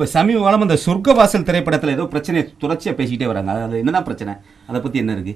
இப்போ சமீப காலம் அந்த சொர்க்கவாசல் திரைப்படத்தில் ஏதோ பிரச்சனை தொடர்ச்சியாக பேசிக்கிட்டே வராங்க. அது என்னதான் பிரச்சனை? அதை பற்றி என்ன இருக்கு?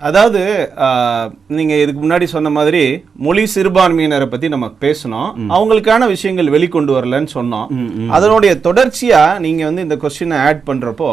அதாவது ஆஹ், நீங்க இதுக்கு முன்னாடி சொன்ன மாதிரி மொழி சிறுபான்மையினரை பத்தி நம்ம பேசணும் அவங்களுக்கான விஷயங்கள் வெளிக்கொண்டு வரலன்னு சொன்னோம். அதனுடைய தொடர்ச்சியா நீங்க வந்து இந்த கொஸ்டினை ஆட் பண்றப்போ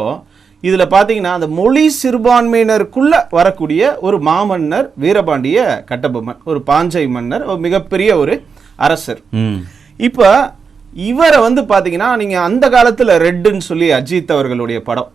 இதுல பாத்தீங்கன்னா அந்த மொழி சிறுபான்மையினருக்குள்ள வரக்கூடிய ஒரு மாமன்னர் வீரபாண்டிய கட்டபொம்மன் ஒரு பாஞ்சை மன்னர் ஒரு மிகப்பெரிய ஒரு அரசர். இப்ப இவரை வந்து பாத்தீங்கன்னா நீங்க அந்த காலத்துல ரெட்டுன்னு சொல்லி அஜித் அவர்களுடைய படம்.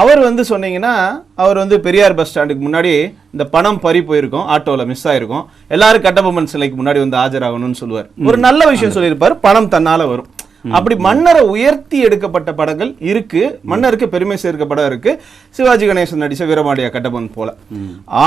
அவர் வந்து சொன்னீங்கன்னா அவர் வந்து பெரியார் பஸ் ஸ்டாண்டுக்கு முன்னாடி இந்த பணம் பறி போயிருக்கும் ஆட்டோல மிஸ் ஆயிருக்கும். எல்லாரும் கட்டபொம்மன் சிலைக்கு முன்னாடி வந்து ஆஜராகணும்னு சொல்லுவார். ஒரு நல்ல விஷயம் சொல்லியிருப்பாரு பணம் தன்னால வரும். அப்படி மன்னரை உயர்த்தி எடுக்கப்பட்ட படங்கள் இருக்கு. மன்னருக்கு பெருமை சேர்க்க படம் இருக்கு. சிவாஜி கணேசன் நடிச்ச வீரமாடியா கட்டபொம்மன் போல.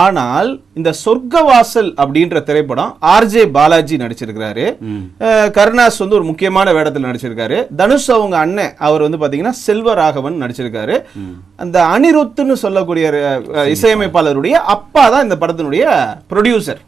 ஆனால் இந்த சொர்க்கவாசல் அப்படின்ற திரைப்படம் ஆர்ஜே பாலாஜி நடிச்சிருக்கிறாரு. கருணாஸ் வந்து ஒரு முக்கியமான வேடத்தில் நடிச்சிருக்காரு. தனுஷ் அவங்க அண்ணன் அவர் வந்து பாத்தீங்கன்னா செல்வராகவன் நடிச்சிருக்காரு. அந்த அனிருத்துன்னு சொல்லக்கூடிய இசையமைப்பாளருடைய அப்பா தான் இந்த படத்தினுடைய ப்ரொடியூசர்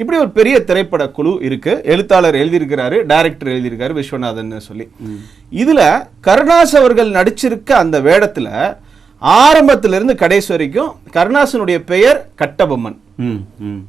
இப்படி ஒரு பெரிய திரைப்பட குழு இருக்கு. எழுத்தாளர் எழுதியிருக்கிறாரு டைரக்டர் எழுதியிருக்காரு விஸ்வநாதன் சொல்லி. இதுல கருணாஸ் அவர்கள் நடிச்சிருக்க அந்த வேடத்துல ஆரம்பத்துல இருந்து கடைசி வரைக்கும் கருணாசனுடைய பெயர் கட்டபொம்மன்.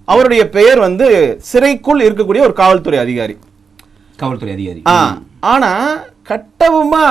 அவருடைய பெயர் வந்து சிறைக்குள் இருக்கக்கூடிய ஒரு காவல்துறை அதிகாரி. காவல்துறை அதிகாரி. ஆனா கட்டபொம்மா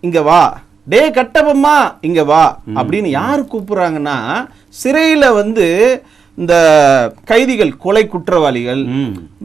இங்க வா. டே கட்டபொம்மா இங்க வா. அப்படின்னு யாரு கூப்பிடுறாங்கன்னா சிறையில வந்து இந்த கைதிகள் கொலை குற்றவாளிகள்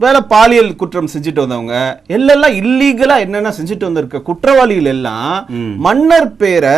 வேலை பாலியல் குற்றம் செஞ்சுட்டு வந்தவங்க எல்லாம் இல்லீகலா என்னென்ன செஞ்சுட்டு வந்திருக்க குற்றவாளிகள் எல்லாம் மன்னர் பேரை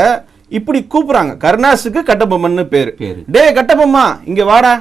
இப்படி கூப்பிடுறாங்க கருணாஸுக்கு கட்டபொம்மன்னு பேரு. டே கட்டபொம்மா இங்க வாடா.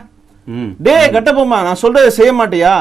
டே கட்டபொம்மா நான் சொல்றதை செய்ய மாட்டியா?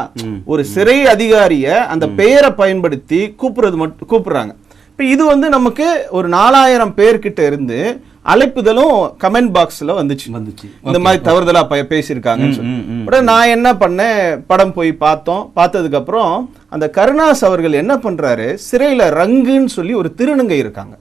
ஒரு சிறை அதிகாரிய அந்த பெயரை பயன்படுத்தி கூப்பிடுறது மட்டும் கூப்பிடுறாங்க இப்ப இது வந்து நமக்கு ஒரு நாலாயிரம் பேர்கிட்ட இருந்து அழைப்புதலும் கமெண்ட் பாக்ஸ்ல வந்துச்சு. வந்துச்சு. இந்த மாதிரி தவறுதலா பேசியிருக்காங்கன்னு சொல்லி. உடனே நான் என்ன பண்ணேன்? படம் போய் பார்த்தோம். பார்த்ததுக்கு அப்புறம் அந்த கருணாஸ் அவர்கள் என்ன பண்றாரு? சிறையில ரங்குன்னு சொல்லி ஒரு திருநங்கை இருக்காங்க.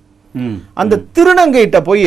அந்த திருநங்கைகிட்ட போய்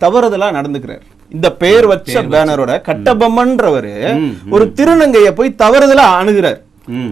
தவறுதலா நடந்துக்கிறார். இந்த பேர் வச்ச பேனரோட கட்டபொம்மன்றவரு ஒரு திருநங்கைய போய் தவறுதலா அணுகிறார்.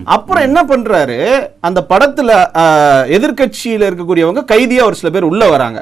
அப்புறம் என்ன பண்றாரு? அந்த படத்துல ஆஹ், எதிர்க்கட்சியில இருக்கக்கூடியவங்க கைதியா ஒரு சில பேர் உள்ள வராங்க.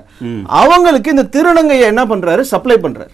அவங்களுக்கு இந்த திருநங்கையை என்ன பண்றாரு? சப்ளை பண்றாரு.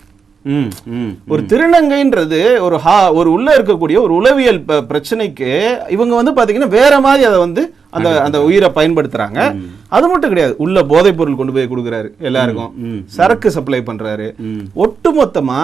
ஒரு திருநங்கைன்றது ஒரு ஹா ஒரு உள்ள இருக்கக்கூடிய ஒரு உளவியல் பிரச்சனைக்கு இவங்க வந்து பாத்தீங்கன்னா வேற மாதிரி அதை வந்து அந்த அந்த உயிரை பயன்படுத்துறாங்க. அது மட்டும் கிடையாது. உள்ள போதைப் பொருள் கொண்டு போய் கொடுக்குறாரு எல்லாருக்கும். சரக்கு சப்ளை பண்றாரு. ஒட்டுமொத்தமா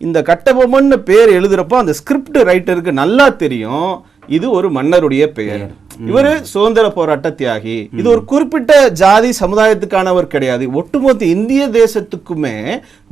இந்த கட்டபொம்மன்னு பேர் எழுதுறப்போ அந்த ஸ்கிரிப்ட் ரைட்டருக்கு நல்லா தெரியும். இது ஒரு மன்னருடைய பெயர். இவரு சுதந்திர போராட்ட தியாகி. இது ஒரு குறிப்பிட்ட ஜாதி சமுதாயத்துக்கானவர் கிடையாது. ஒட்டுமொத்த இந்திய தேசத்துக்குமே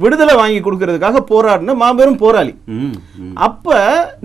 விடுதலை வாங்கி கொடுக்கறதுக்காக போராடின மாபெரும் போராளி. அப்ப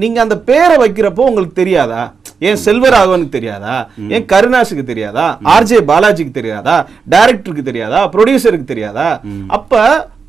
நீங்க அந்த பேரை வைக்கிறப்போ உங்களுக்கு தெரியாதா? ஏன் செல்வராகவனுக்கு தெரியாதா? ஏன் கருணாஸுக்கு தெரியாதா? ஆர்ஜே பாலாஜிக்கு தெரியாதா? டைரக்டருக்கு தெரியாதா? ப்ரொடியூசருக்கு தெரியாதா? அப்ப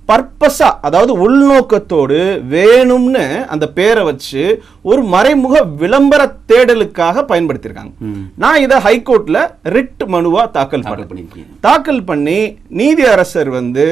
பர்பஸா அதாவது உள்நோக்கத்தோடு வேணும்னு அந்த பேரை வச்சு ஒரு மறைமுக விளம்பர தேடலுக்காக பயன்படுத்தியிருக்காங்க. நான் இதை ஹைகோர்ட்ல ரிட் மனுவா தாக்கல் பண்ணிருக்கீங்க தாக்கல் பண்ணி நீதி அரசர் வந்து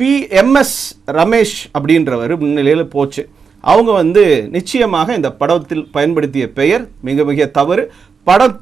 பி. எம்எஸ் ரமேஷ் அப்படின்றவர் முன்னிலையில் போச்சு. அவங்க வந்து நிச்சயமாக இந்த படத்தில் பயன்படுத்திய பெயர் மிக மிக தவறு. பட அஹ்,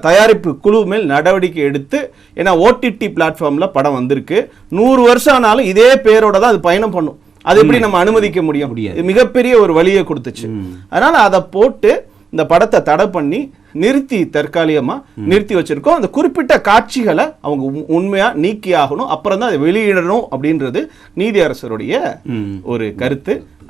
தயாரிப்பு குழு மேல் நடவடிக்கை எடுத்து ஏன்னா ஓடிடி பிளாட்ஃபார்ம்ல படம் வந்திருக்கு. நூறு வருஷம் ஆனாலும் இதே பேரோட தான் அது பயணம் பண்ணும். அது எப்படி நம்ம அனுமதிக்க முடியும்? முடியாது. மிகப்பெரிய ஒரு வழியை கொடுத்துச்சு. அதனால அதை போட்டு இந்த படத்தை தடை பண்ணி நிறுத்தி தற்காலிகமா நிறுத்தி வச்சிருக்கோம். அந்த குறிப்பிட்ட காட்சிகளை அவங்க உண்- உண்மையா நீக்கி ஆகணும் அப்புறம் தான் அதை வெளியிடணும் அப்படின்றது நீதி அரசருடைய ஒரு கருத்து.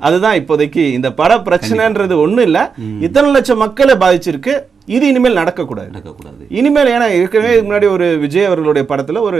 அதுதான் இப்போதைக்கு இந்த பட பிரச்சனைன்றது ஒண்ணும் இல்ல இத்தனை லட்சம் மக்களை பாதிச்சிருக்கு. இது இனிமேல் நடக்கக்கூடாது. நடக்கக்கூடாது. இனிமேல் ஏன்னா ஏற்கனவே இதுக்கு முன்னாடி ஒரு விஜய் அவர்களுடைய படத்துல ஒரு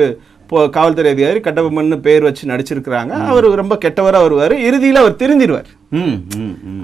காவல்துறை அதிகாரி கட்டபொம்மன்னு பேர் வச்சு நடிச்சிருக்கிறாங்க. அவர் ரொம்ப கெட்டவரா வருவாரு. இறுதியில அவர் திருந்திடுவார்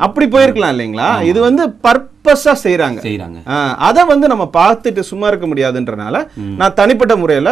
அப்படி போயிருக்கலாம் இல்லைங்களா? இது வந்து பர்பஸா செய்றாங்க. செய்கிறாங்க அதை வந்து நம்ம பார்த்துட்டு சும்மா இருக்க முடியாதுன்றனால நான் தனிப்பட்ட முறையில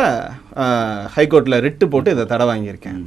ஹைகோர்ட்ல ரிட்டு போட்டு இதை தடை வாங்கியிருக்கேன்.